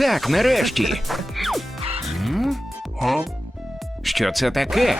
Так, нарешті. Що це таке?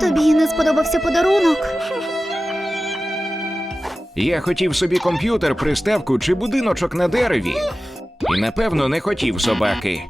Тобі не сподобався подарунок? Я хотів собі комп'ютер, приставку чи будиночок на дереві. І напевно не хотів собаки.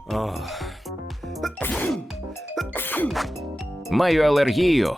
Маю алергію.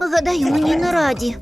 Гадаю, мені не раді.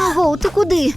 Аго, ти куди?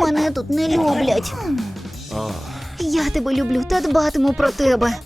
Мене тут не люблять. Я тебе люблю та дбатиму про тебе.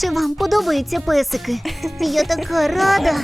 Чи вам подобаються песики? Я така рада.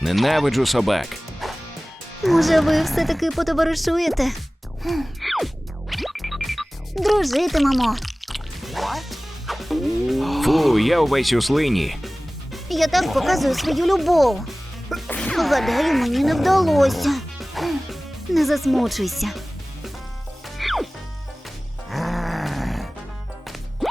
Ненавиджу собак. Може, ви все-таки потоваришуєте? Дружитимемо. Фу, я увесь у слині. Я так показую свою любов. Гадаю, мені не вдалося. Не засмучуйся.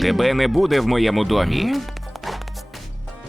Тебе не буде в моєму домі.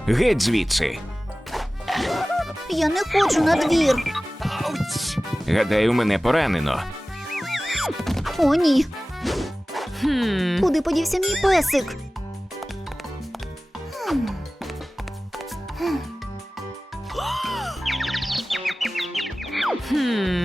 Геть звідси. Я не хочу на двір. Гадаю, мене поранено. О, ні. Куди подівся мій песик?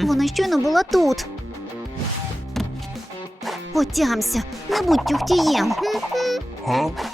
Вона щойно була тут. Отямся, не будь тюхтієм.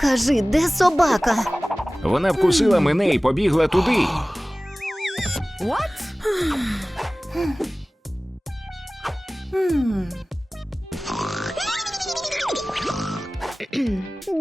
Кажи, де собака? Вона вкусила мене і побігла туди.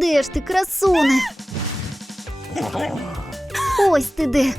Де ж ти, красуне? Ось ти де.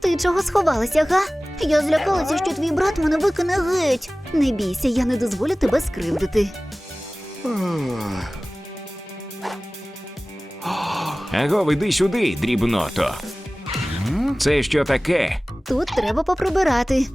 Ти чого сховалася, га? Я злякалася, що твій брат мене викине геть. Не бійся, я не дозволю тебе скривдити. Аго, іди сюди, дрібното. Це що таке? Тут треба поприбирати.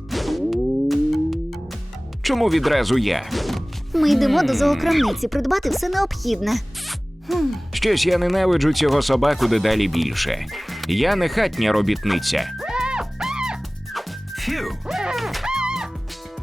Чому відразу я? Ми йдемо до зоокрамниці придбати все необхідне. Щось я ненавиджу цього собаку дедалі більше. Я не хатня робітниця.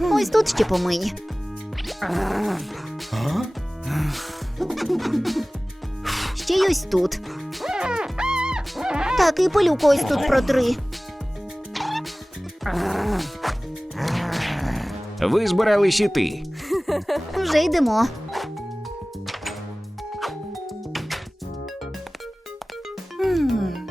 Ось тут ще помий. Ще й ось тут. Так, і пилюку ось тут протри. Ви збирались іти. Вже йдемо.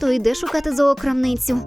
То йде шукати зоокрамницю.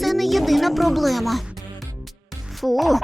Це не єдина проблема. Фу.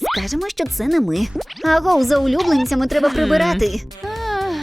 Скажемо, що це не ми. Аго, за улюбленцями треба прибирати.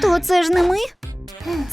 То це ж не ми?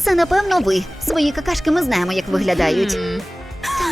Це напевно ви. Свої какашки ми знаємо, як виглядають.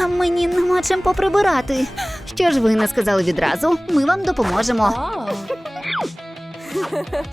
Мені нема чим поприбирати. Що ж ви не сказали відразу? Ми вам допоможемо.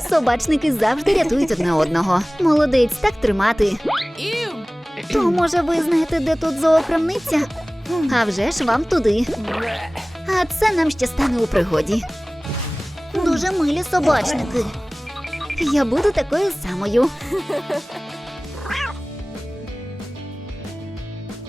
Собачники завжди рятують одне одного. Молодець, так тримати. То може ви знаєте, де тут зоокрамниця? А вже ж вам туди. А це нам ще стане у пригоді. Дуже милі собачники. Я буду такою самою.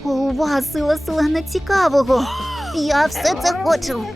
У вас сила сила цікавого. Я все це хочу.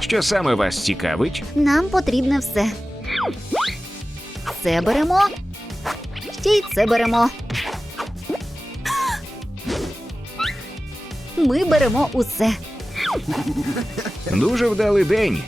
Що саме вас цікавить? Нам потрібне все. Це беремо. Ще й це беремо. Ми беремо усе. Дуже вдалий день.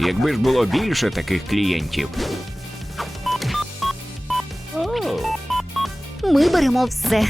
Якби ж було більше таких клієнтів. Ми беремо все.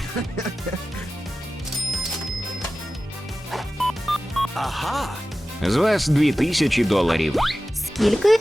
Ага. З вас дві тисячі доларів. Скільки?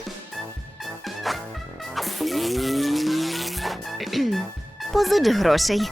Позич грошей.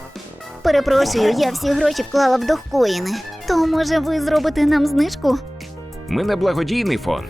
Перепрошую, я всі гроші вклала в дохкоїни. То може ви зробите нам знижку? Ми не благодійний фонд.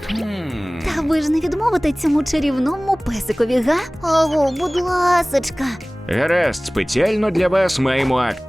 Та ви ж не відмовите цьому чарівному песикові, га? Ого, будь ласочка. Гаразд, спеціально для вас маємо акт.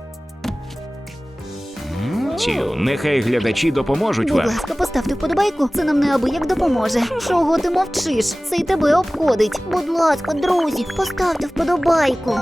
пропозицію. Нехай глядачі допоможуть Будь вам. ласка, поставте вподобайку. Це нам неабияк допоможе. Чого ти мовчиш? Це й тебе обходить. Будь ласка, друзі, поставте вподобайку.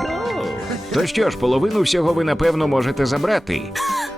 То що ж, половину всього ви напевно можете забрати.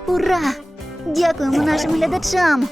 Ура! Дякуємо нашим глядачам.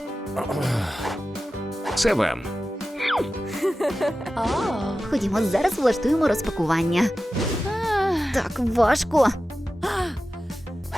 Це вам. Ходімо, зараз влаштуємо розпакування. Так важко.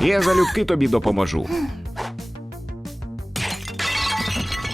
Я залюбки тобі допоможу.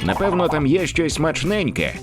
Напевно, там є щось смачненьке.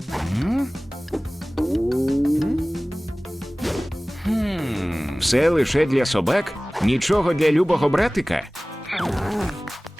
Все лише для собак? Нічого для любого братика?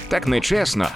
Так нечесно.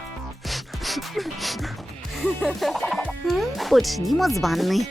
Почнімо з ванни.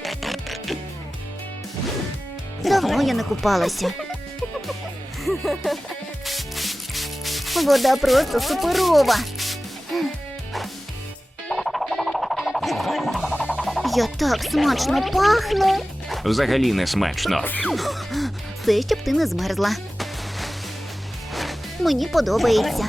Давно я не купалася. Вода просто суперова. Я так смачно пахну. Взагалі не смачно. Це щоб ти не змерзла. Мені подобається.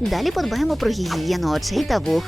Далі подбаємо про гігієну очей та вух.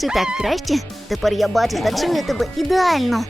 Чи так краще? Тепер я бачу та чую тебе ідеально.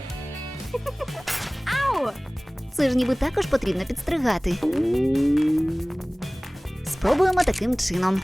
Це ж ніби також потрібно підстригати. Спробуємо таким чином.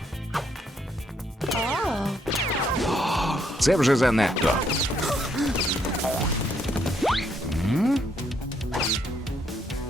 Це вже занадто.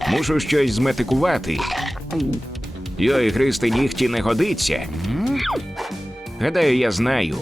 Мушу щось зметикувати. Йой, гристи нігті не годиться. Гадаю, я знаю.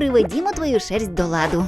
Приведімо твою шерсть до ладу.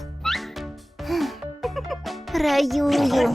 Раюю.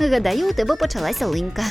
Гадаю, у тебе почалася линька.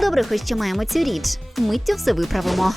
Добре, хоч що маємо цю річ. Миттю все виправимо.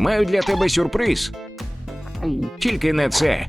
Маю для тебе сюрприз. Тільки не це.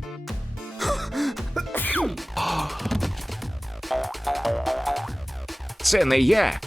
Це не я.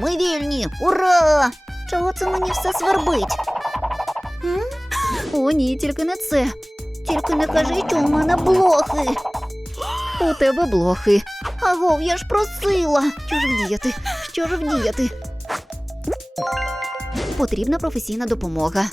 Ми вільні! Ура! Чого це мені все свербить? О, ні, тільки не це. Тільки не кажи, що у мене блохи. У тебе блохи. Агов, я ж просила. Що ж вдіяти? Що ж вдіяти? Потрібна професійна допомога.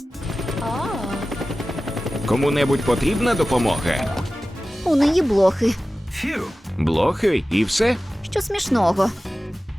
Кому-небудь потрібна допомога? У неї блохи. Блохи і все? Що смішного?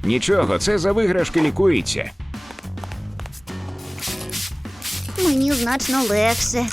Нічого, це за виграшки лікується. Мені значно легше.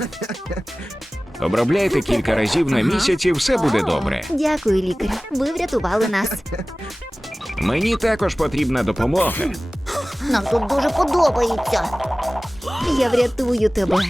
Обробляйте кілька разів на місяць і все буде добре. Дякую, лікарю. Ви врятували нас. Мені також потрібна допомога. Нам тут дуже подобається. Я врятую тебе.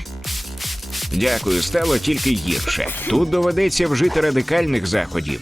Дякую, стало тільки гірше. Тут доведеться вжити радикальних заходів.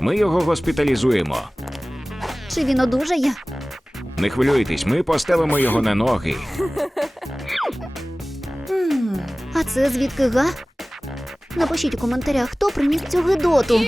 Ми його госпіталізуємо. Чи він одужає? Не хвилюйтесь, ми поставимо його на ноги. А це звідки га? Напишіть у коментарях, хто приніс цю гидоту.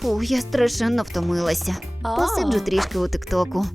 Фу, я страшенно втомилася. Посиджу трішки у тиктоку.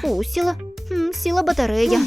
Фу, сіла. Сіла батарея.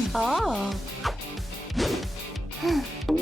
О,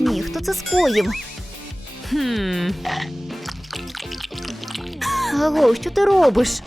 ні, хто це скоїв? Аго, що ти робиш?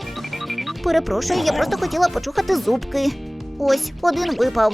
Перепрошую, я просто хотіла почухати зубки. Ось, один випав.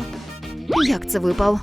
Як це випав?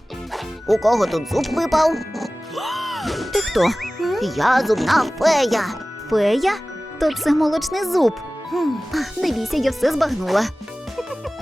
У кого тут зуб випав? Ти хто? Я зубна фея. Фея? То це молочний зуб. А, не бійся, я все збагнула.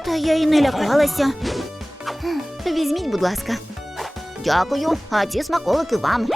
Та я і не лякалася. Візьміть, будь ласка. Дякую, а ці смаколики вам.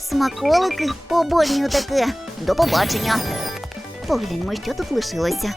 Смаколики? Обожнюю таке. До побачення. Погляньмо, що тут лишилося.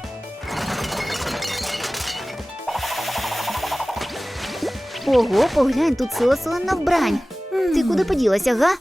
Ого, поглянь, тут ціла селена вбрань. Ти куди поділася, га?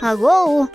Агоу.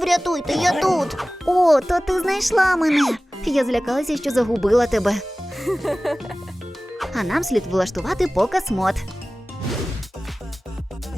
Врятуйте, я тут. О, то ти знайшла мене. Я злякалася, що загубила тебе. А нам слід влаштувати показ мод.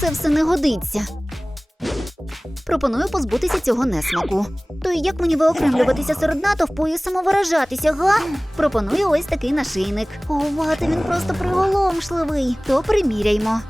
Це все не годиться. Пропоную позбутися цього несмаку. То і як мені виокремлюватися серед натовпу і самовиражатися, га? Пропоную ось такий нашийник. Ова, та він просто приголомшливий. То приміряймо.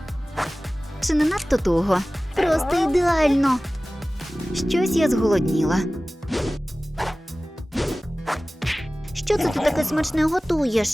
Чи не надто туго? Просто ідеально. Щось я зголодніла. Що це ти таке смачне готуєш?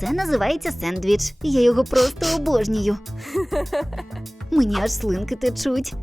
Це називається сендвіч. Я його просто обожнюю. Мені аж слинки течуть.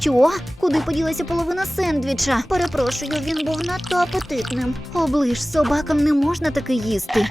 Що? Куди поділася половина сендвіча? Перепрошую, він був надто апетитним. Оближ, собакам не можна таке їсти.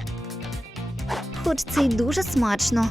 Хоч це й дуже смачно.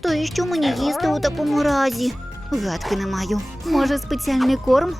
То і що мені їсти у такому разі? Гадки не маю. Може, спеціальний корм?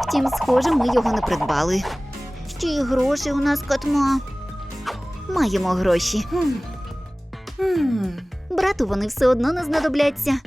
Втім, схоже, ми його не придбали. Ще й грошей у нас катма. Маємо гроші. Брату вони все одно не знадобляться.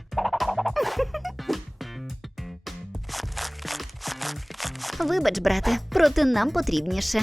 Вибач, брате, проте нам потрібніше.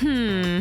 Хм.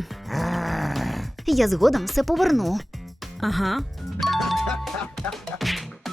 Я згодом все поверну. Ага.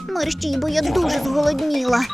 Мерщій, бо я дуже зголодніла.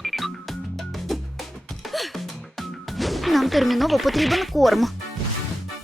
Нам терміново потрібен корм.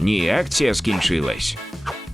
Ні, акція скінчилась.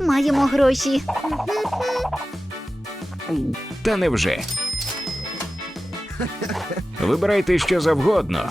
Маємо гроші. Та невже. Вибирайте що завгодно.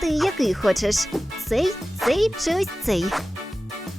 Ти який хочеш? Цей, цей чи ось цей?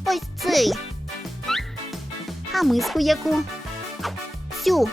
Ось цей. А миску яку? Цю.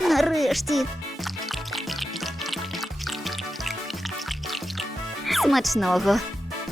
Нарешті. Смачного.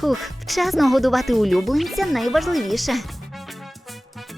Фух, вчасно годувати улюбленця найважливіше.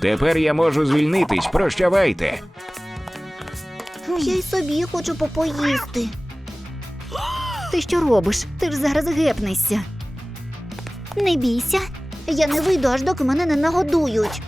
Тепер я можу звільнитись. Прощавайте. Я й собі хочу попоїсти. Ти що робиш? Ти ж зараз гепнешся. Не бійся. Я не вийду, аж доки мене не нагодують.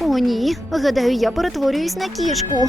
О, ні. Гадаю, я перетворююсь на кішку.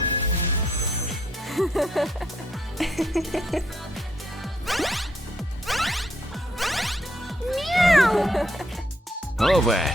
Ове.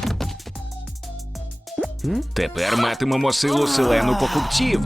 Тепер матимемо силу селену покупців.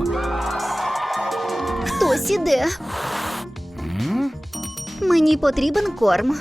Хтось іде. Мені потрібен корм.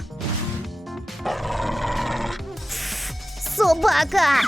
Собака!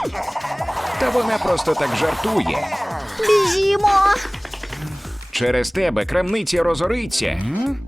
Та вона просто так жартує. Біжімо! Через тебе крамниця розориться.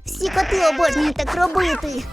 Всі коти обожнюють так робити.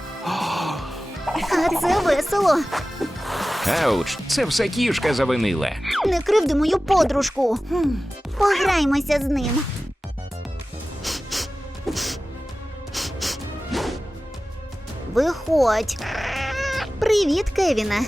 А це весело. Ауч, це все кішка завинила. Не кривди мою подружку. Пограймося з ним. Виходь. Привіт, Кевіне.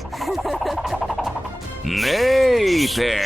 Нейте!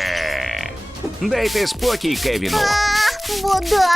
Дайте спокій, Кевіну. А, вода.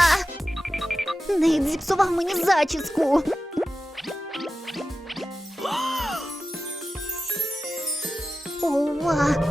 Нейт зіпсував мені зачіску.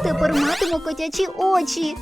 Тепер матиму котячі очі.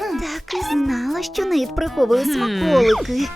Так і знала, що Нейт приховує смаколики.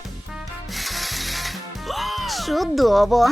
Чудово.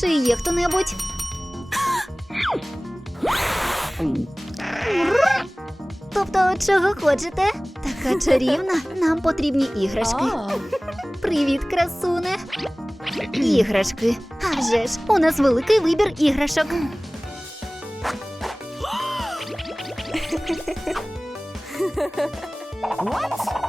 Чи є хто-небудь? Тобто, чого хочете? Така чарівна. Нам потрібні іграшки. Привіт, красуне. Іграшки. А вже ж, у нас великий вибір іграшок.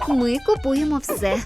Ми купуємо все.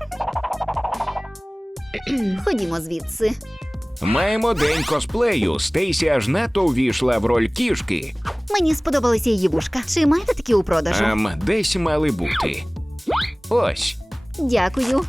Ходімо звідси. Маємо день косплею. Стейсі аж надто увійшла в роль кішки. Мені сподобалися її вушка. Чи маєте такі у продажу? Ем, десь мали бути. Ось. Дякую.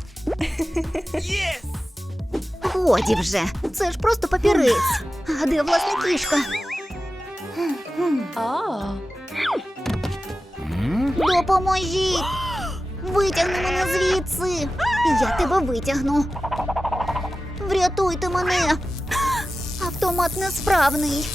Годі вже. Це ж просто папірець. А де власне кішка? Допоможіть! Витягни мене звідси! Я тебе витягну. Врятуйте мене! Автомат несправний.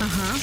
Ага.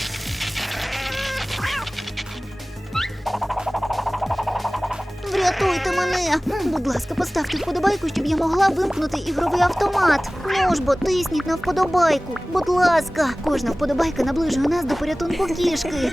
Врятуйте мене! Будь ласка, поставте вподобайку, щоб я могла вимкнути ігровий автомат. Ну ж бо тисніть на вподобайку. Будь ласка, кожна вподобайка наближує нас до порятунку кішки.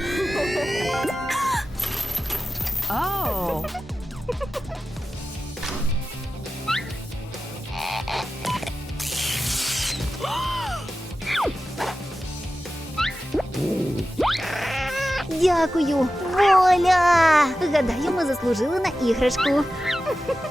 Дякую, воля! Гадаю, ми заслужили на іграшку.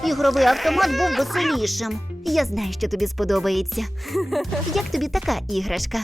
Ігровий автомат був веселішим. Я знаю, що тобі сподобається. Як тобі така іграшка?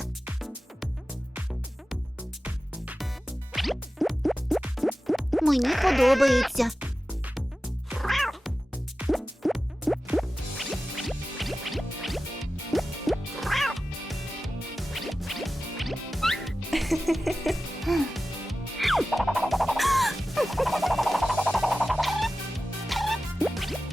Мені подобається.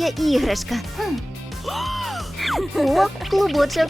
Твоя іграшка. О, клубочок.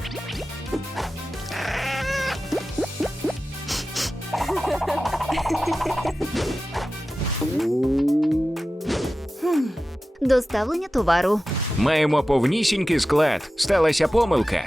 Доставлення товару. Маємо повнісінький склад. Сталася помилка.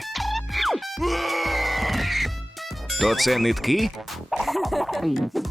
То це нитки?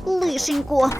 Лишенько.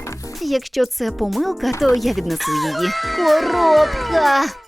Якщо це помилка, то я віднесу її. Коробка.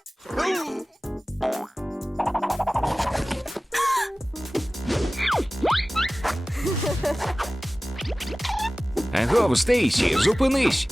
Агов, Стейсі, зупинись.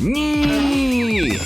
Ні.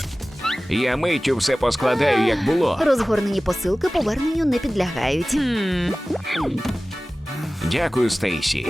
Я миттю все поскладаю, як було. Розгорнені посилки поверненню не підлягають. Дякую, Стейсі.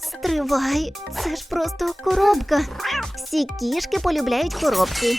Стривай, це ж просто коробка. Всі кішки полюбляють коробки.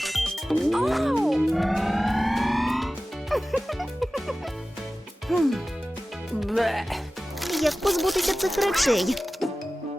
Як позбутися цих речей?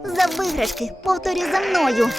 За виграшки, повторі за мною.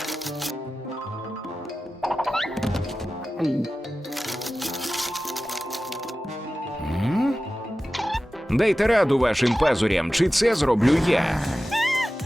Дайте раду вашим пазурям, чи це зроблю я.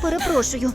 Перепрошую.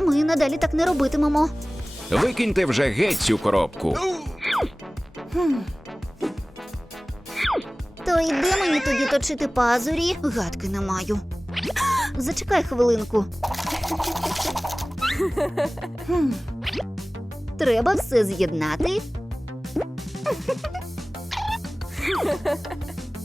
Ми надалі так не робитимемо. Викиньте вже геть цю коробку. То йди мені тоді точити пазурі. Гадки не маю. Зачекай хвилинку. Хм. Треба все з'єднати.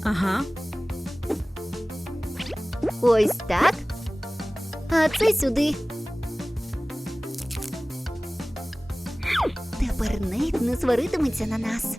Ага. Ось так. А це сюди. Тепер Нейт не сваритиметься на нас.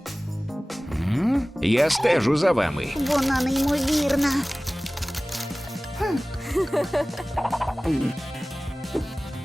Я стежу за вами. Вона неймовірна.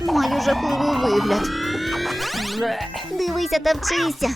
Маю жахливий вигляд. Дивися та вчися.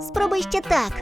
Спробуй ще так.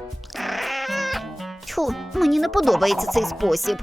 Тьфу, мені не подобається цей спосіб.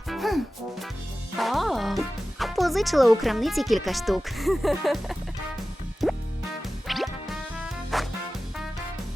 Позичила у крамниці кілька штук.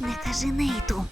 Не кажи нейту.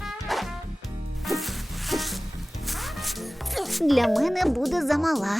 Для мене буде замала.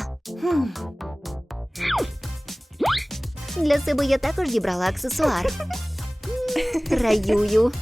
Для себе я також дібрала аксесуар. Раюю.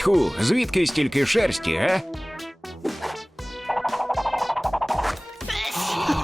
Тьху, звідки стільки шерсті, а?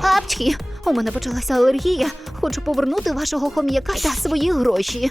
Апчхі! У мене почалася алергія. Хочу повернути вашого хом'яка та свої гроші.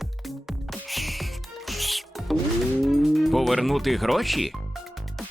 Повернути гроші?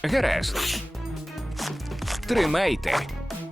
Гаразд. Тримайте.